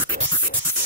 Yes.